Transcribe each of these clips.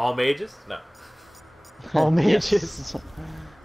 All mages? No. All mages.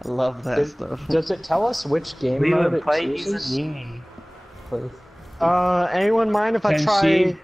I love that Does, stuff. does it tell us which game mode Leland, it play chooses? Izanami, please. Uh, anyone mind if I try? she-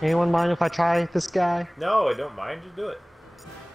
Anyone mind if I try this guy? No, I don't mind. You do it.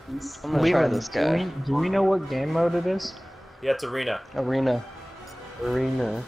I'm gonna try Leland, this Do guy. we, do we know what game mode it is? Yeah, it's arena. Arena. Arena.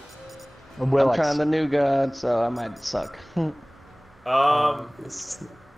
I'm trying the new god, so I might suck. Um,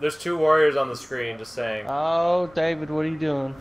there's two warriors on the screen. Just saying. oh, David, what are you doing?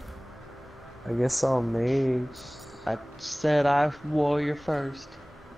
I guess I'll mage. I said I warrior first.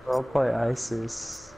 I'll play ISIS.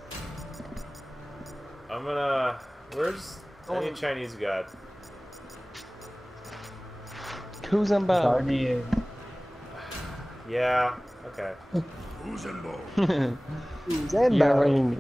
I'm gonna. Where's any Chinese god? Who's in bow? Guardian. Yeah. Okay. Zenbo.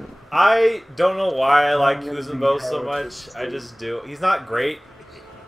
I don't know why I like Kuzenbo so much. I just do. He's not great.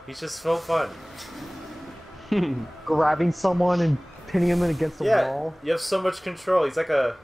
He's just so fun. Grabbing someone and pinning him against the Yeah, wall. you have so much control. He's like a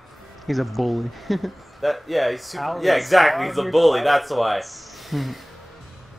He's a bully. that. Yeah, he's super. Alex, yeah, exactly. He's a bully. class. That's why.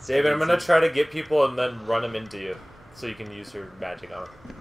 David, I'm gonna try to get people and then run them into you, so you can use your magic on them.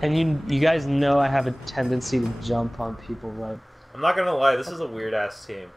And you you guys know I have a tendency to jump on people, right? I'm not gonna lie. This is a weird ass team.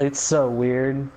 It's so weird.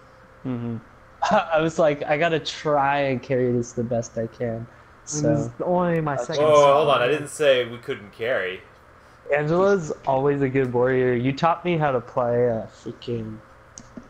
hmm I was like, I gotta try and carry this the best I can. This is So only my second. Oh, hold on. I didn't say we couldn't carry. Angela's always a good warrior. You taught me how to play a freaking.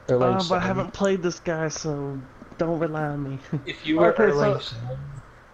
Erlang Uh, but I haven't played this guy, so don't rely on me. If you were Okay, so- Erlang Shen-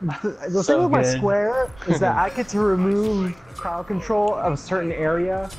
The So thing with my good. square is that I get to remove crowd control of a certain area.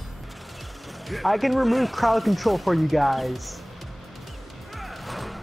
I can remove crowd control for you guys.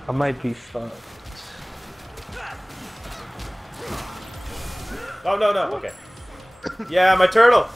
I might be fucked. Oh no no. Okay. Yeah, my turtle.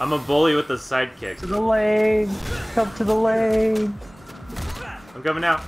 I'm a bully with the sidekick. To the lane! Come to the lane! I'm coming out.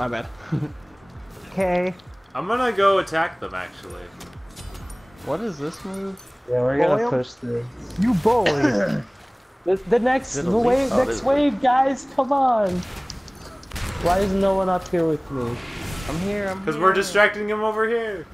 My bad. Okay. I'm gonna go attack them actually. what is this move? Yeah, we're gonna Boil? push this. You bully. The, the next, the wave. Oh, next there's- wave, guys, come on! Why is no one up here with me? I'm here. I'm Because we're distracting him over here.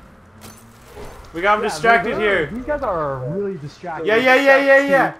We got him Yeah, distracted they're- here. You guys are really distracted. Yeah, yeah, yeah, yeah,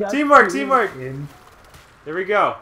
yeah. Teamwork, teamwork. in. There we go.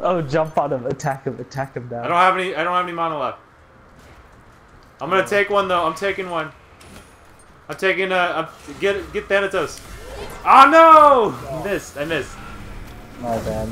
Oh, jump on him, attack him, attack him now. I don't have any. I don't have any mana left. I'm gonna take one though. I'm taking one. I'm taking. Uh, I'm, get get Thanatos. Oh no! Missed. I missed. My bad.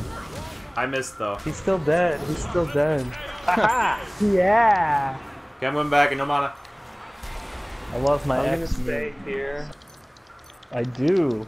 I missed though. He's still dead. He's still dead. Yeah. Okay, I'm going back and no mana. I love my I'm gonna ex stay here. I do.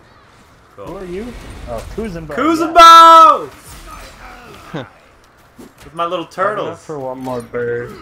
Who are you? Oh, Kuzenbo. Kuzenbo! With my little Turtles. turtles. for one more bird.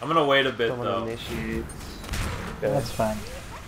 I'm gonna wait a bit Someone though. initiates. That's fine.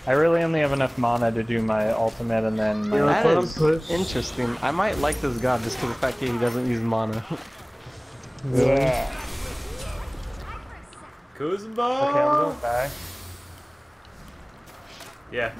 I really only have enough mana to do my ultimate and then my That bottom push. interesting. I might like this god just for the fact that he doesn't use mana. Yeah. Kuzenbo! Okay, I'm going back. Yeah.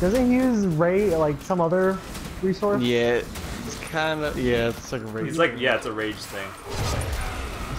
Doesn't he use Ray like some other resource? yeah, it's kind of yeah. It's like a rage. He's like, yeah, it's a rage thing.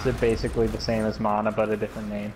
Is it basically the same as mana but a different name?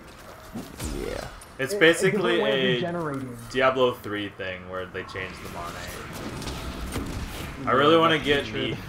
yeah. It's It- basically a different way of a regenerating. Diablo 3 thing where they change the mana. I really want to get me.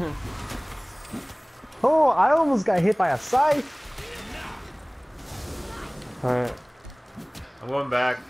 Oh, I almost got hit by a scythe. Alright. I'm going back.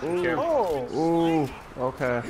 Here. Oh, Ooh. Okay.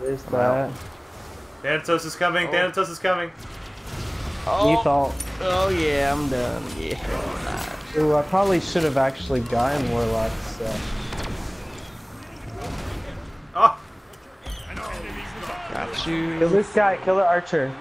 There's that. Thanatos is coming. Thanatos is coming. Oh. Ethal. Oh. oh yeah, I'm done. Yeah. Ooh, I probably should have actually gotten Warlock, so. Oh, Got Kill you. this guy, kill the archer.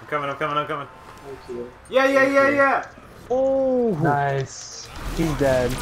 I'm coming. I'm coming. I'm coming. Yeah, yeah, yeah, yeah. oh, Nice. He's dead.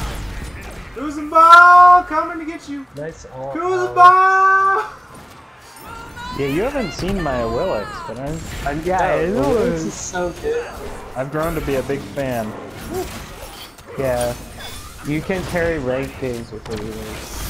Kuzenbo coming to get you. Nice. all- Kuzenbo. Yeah, you haven't seen my Willix, but I'm, I'm yeah, it Willix was. is so good. I've grown to be a big fan. Yeah. You can carry ranked games with the relays.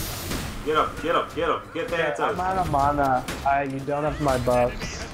Get up, get up, get up. Get I'm out of mana. I, you don't have my buffs.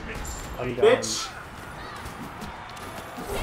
I'm done. Bitch!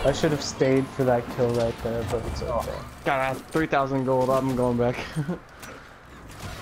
I should have stayed for that kill right there, but it's okay. Oh, God, I have 3,000 gold. I'm going back.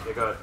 Yeah, go ahead.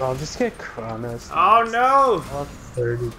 I'll just get Kronos. Oh no! I'll have 30.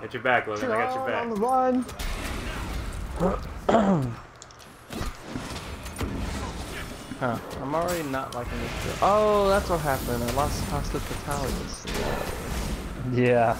Get your back, Logan. I got your back. On the run. huh. I'm already not liking this build. Oh, that's what happened. I lost hospitalities. Yeah.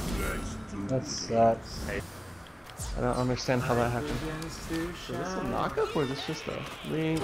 That sucks. I don't understand how that happened. Is this a knockup or is this just a link?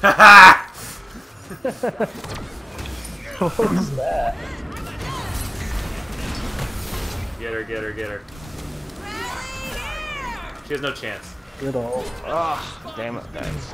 Ha. What's that? Get her, get her, get her. She has no chance. Good old. Ah, damn it, guys.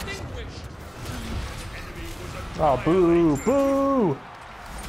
Oh, boo, boo!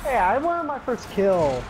Hey, I wanted my first kill.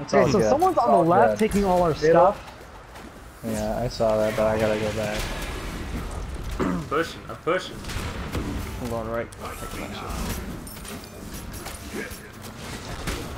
It's Okay, so good. someone's on the left good. taking all our Middle. stuff. Yeah, I saw that, but I gotta go back. I'm pushing, I'm pushing. I'm going right. Taking that shit.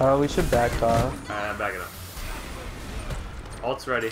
Oh, we should back off. Alright, I'm backing up. Alt's ready.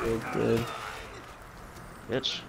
Good, good. Bitch.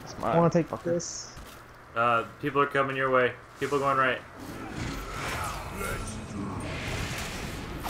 That's I want to take fucker. this. Uh, people are coming your way. People going right.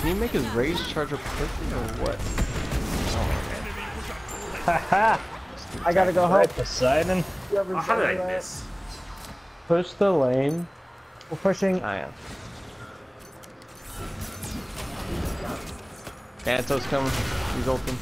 Can you make his rage charger perfect or what? Haha! I gotta go home. Poseidon. Oh, how did I miss? Push the lane. We're pushing. I am. Thanatos coming. He's open.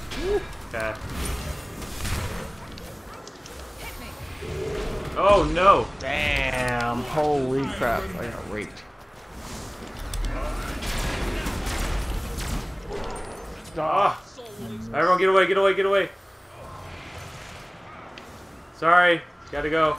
Okay. Oh no! Damn! Holy crap! I got raped. Ah! Everyone get away, get away, get away! Sorry, gotta go.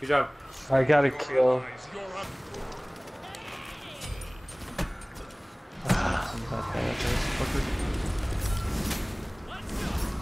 Good job. I gotta kill. Ah,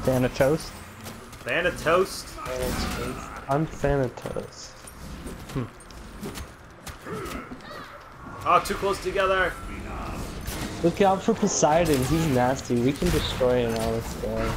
Thanatos? Thanatos. I'm Thanatos. Oh, hmm. ah, too close together. Look out for Poseidon. He's nasty. We can destroy him all this guy.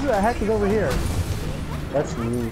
Who the heck is over here? That's me.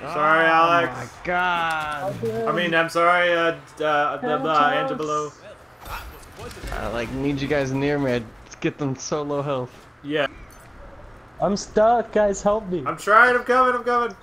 Sorry, Alex. Oh my god! I mean, I'm sorry, uh, uh, blah, blah, Angelo. I like need you guys near me. I get them so low health. Yeah, I'm stuck, guys. Help me. I'm trying, I'm coming, I'm coming.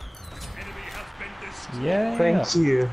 Yeah. Thank you.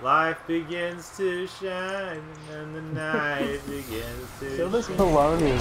Life begins to shine, and the night begins to Kill this shine. Bellona.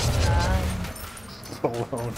Bellona.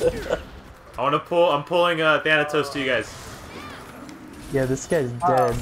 I want to pull, I'm pulling uh, Thanatos to you guys. Yeah, this guy's dead.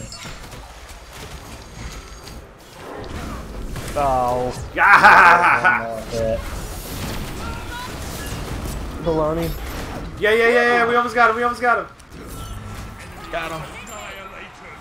Oh. Yeah, Bellona. yeah, yeah, yeah, we almost got him, we almost got him. Got him.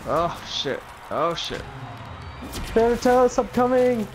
Oh shit. Oh shit. Thanatos, I'm coming.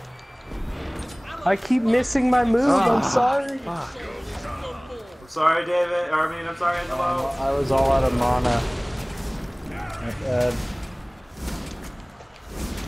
I keep missing my move. I'm Ah. sorry. I'm sorry, David, or I mean, I'm sorry, Angelo. I was all out of mana.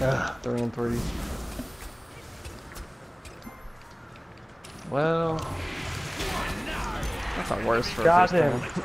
Uh, Three and three. Well, that's not worse for a got first him. time.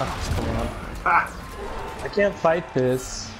Oh, come on. Ha! I can't fight this.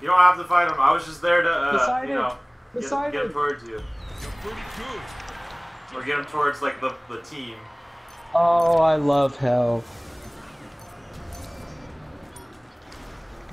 You don't have to fight him. I was just there to, uh, you know, get, get him towards you. Or get him towards, like, the, the team. Oh, I love Hel.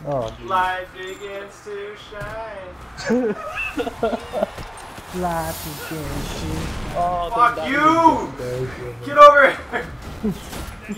Oh, Light begins to shine. Life begins oh Fuck you! Get over here!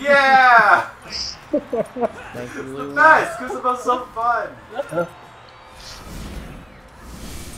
yeah! Thank you, Lou. Nice! Because it was so fun!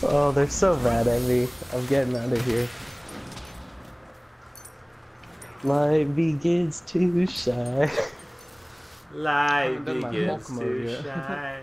Oh, they're so mad at me. I'm getting out of here. Light begins to shine. Light my begins Hulk mode to shine.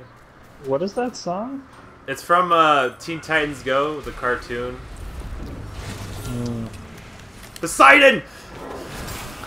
What is that song? It's from uh, Teen Titans Go, the cartoon. Hmm. Poseidon!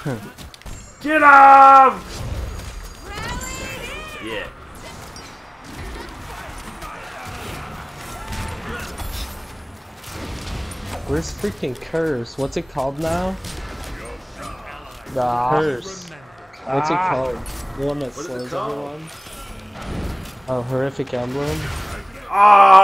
Get him! Yeah. Where's freaking Curse? What's it called now? Ah. Curse. What's it Ah. called? The one that What is slays everyone? Oh, horrific emblem. Oh,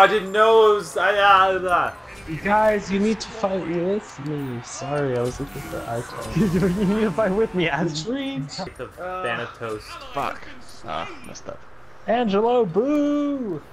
I didn't know it was. I, ah, ah. You guys, you need to fight with me. Sorry, I was looking for icon. you need to fight with me, as Reach. The Thanatos. Fuck. Ah, messed up. Angelo, boo!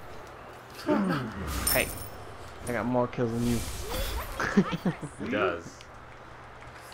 Hey, I got more kills than you. He does.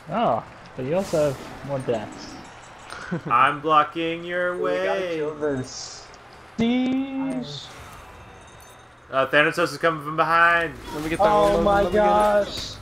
Oh, but you also have more deaths. I'm blocking your way. We gotta way. kill this. Sheesh. Uh, Thanatos is coming from behind. Let me get that Oh one. my let me get it. gosh.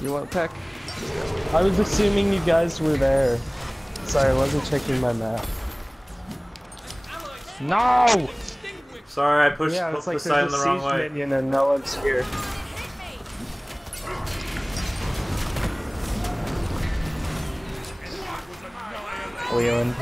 You want a peck? I was assuming you guys were there. Sorry, I wasn't checking my map. No! Sorry, I pushed yeah, it's like Poseidon there's the a wrong siege way. minion and no one's here. Leon,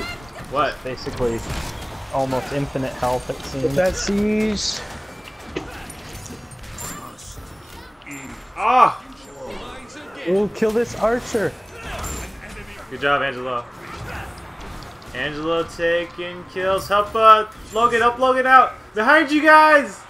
What? basically almost infinite health it seems. That siege. Ah! We'll kill this archer. Good job, Angelo. Angelo taking kills. Help, uh, Logan, help Logan out! Behind you guys!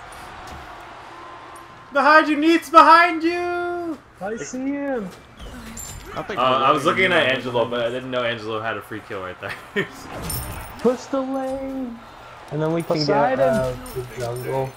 Behind you, Neith's behind you! I see him. I think. Uh, I was looking at Angelo, but I didn't know Angelo had a free kill right there. Push the lane. And then we can Poseidon. get out of the jungle.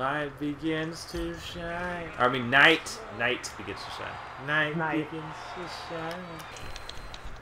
Light begins to shine. I mean, night. Night begins to shine. Night, Night. begins to shine.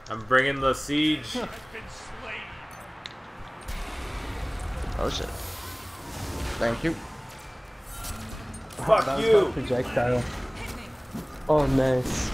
I'm bringing the siege. Oh shit. Thank you. Fuck That was you! projectile. Oh, nice.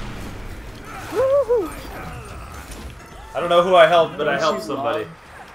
I don't know who I helped, but I Don't helped you somebody.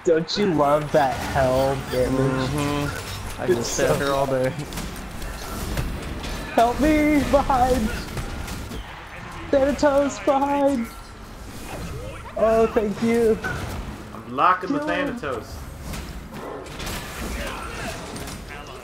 Don't you love that Hel damage? Mm-hmm. I It's just sit so here all day. Help me! Behind! Thanatos, behind! Oh, thank you. I'm locking the Kill him. Thanatos.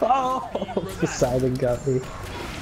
Oh! Poseidon got me.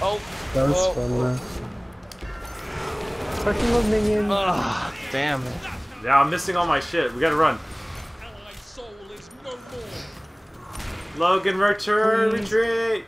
Oh. That was Oh. fun though. Pushing those minions. Ugh, damn it. Yeah, I'm missing all my shit. We gotta run. Logan, return, Please. retreat!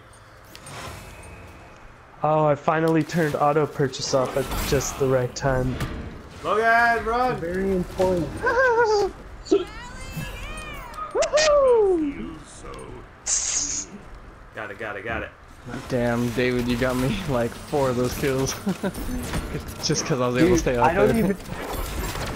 Oh, I finally turned auto purchase off at just the right time. Logan, run! Very important. Got it, got it, got it. Damn, David, you got me like four of those kills. just because I was able to stay up I don't there. even.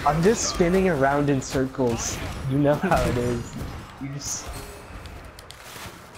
I'm just spinning around in circles. You know how it is. You just.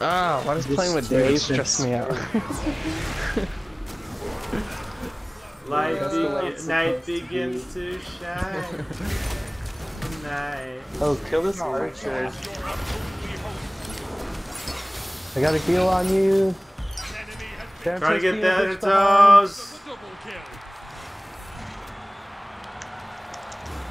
Ah, why does Just playing with David strafe stress me out? Light That's be- night supposed to begins to shine. Night. Oh, kill this archer. I got a heal on you. Trying to get Thanatos that being pushed behind. toes.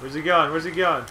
Where's he going? Where's he going?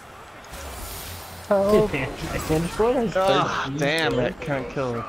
Oh, I can't destroy us. Ah, damn it, can't kill him.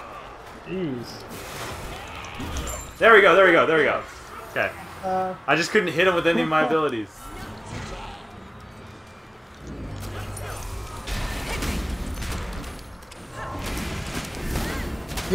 Jeez. There we go, there we go, there we go. Okay. Uh, I just couldn't hit him with any of my abilities.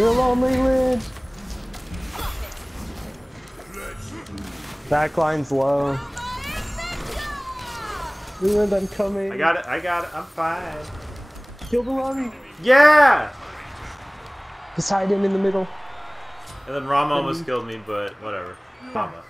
you're lonely, Lid. Backline's low. Leland, I'm coming. I got it, I got it, I'm fine. Kill the lobby. Yeah! Poseidon in the middle. And then Rama almost killed me, but whatever. Rama.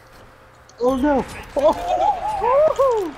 Oh no! Oh! oh, oh,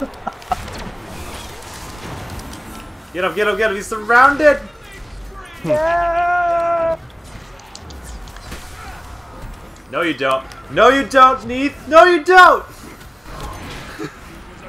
oh. Get up! get up! get up! he's surrounded! Yeah! No you don't. No you don't, Neith! No you don't!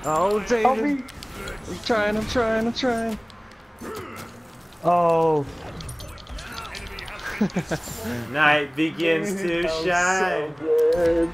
Oh, Help David. me! I'm trying, I'm trying, I'm trying. Oh, Night begins to shine. good.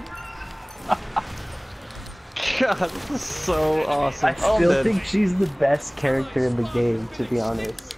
God, this is so awesome. I Oh, still man. think she's the best character in the game, to be honest.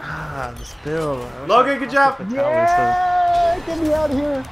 Ah, this build. Logan, good job. the Vitalis, Get me out of here!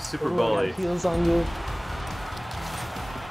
Super Ooh, bully. got heals on you.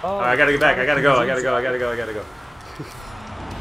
Oh, Alright, I gotta get back. I gotta go. I gotta go. I gotta go. I gotta go.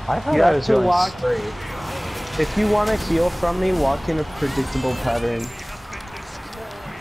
I thought You I have was to going walk- straight. If you want to heal from me, walk in a predictable pattern.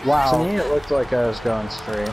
Wow. To me, it looked like I was going straight.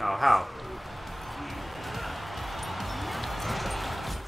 Oh, how?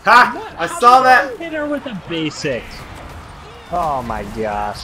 Ha! I saw that. Hit her with a basic. Oh my gosh.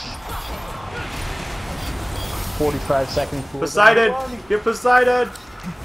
45 second cooldown. Poseidon, get Poseidon.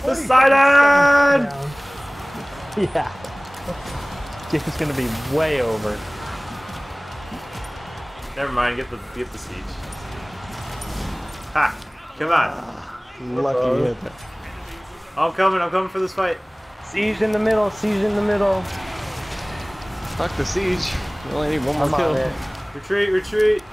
Poseidon. Yeah. Game's gonna be way over. Never mind. Get the get the siege. Ha! Come on. Lucky you hit that. I'm coming. I'm coming for this fight. Siege in the middle, siege in the middle. Fuck the siege. We only need one more I'm kill. Retreat. Retreat.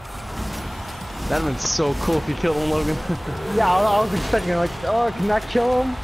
That'd been so cool if you killed him, Logan. Yeah, I, I was expecting like, oh, can I kill him?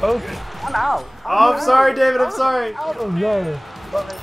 Oh, I'm out. Oh, I'm sorry, David. I'm sorry. Out of there. Oh,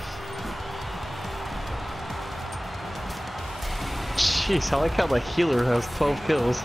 Jeez, I like how the healer has 12 kills.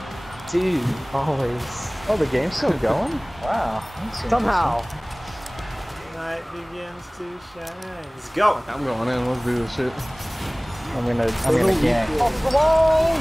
Dude, always. Oh, the game's still going? Wow. that's Somehow. Night begins to shine. Let's go. I'm going in. Let's do this shit. I'm gonna, I'm gonna gank. Off the wall!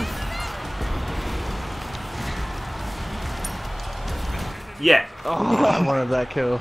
Yeah. Oh, I wanted that kill.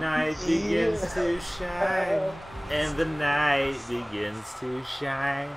Night begins to shine, and the night begins to shine.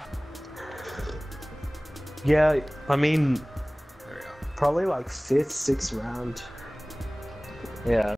Yeah, I mean, There we go. Probably like fifth, sixth round. Yeah.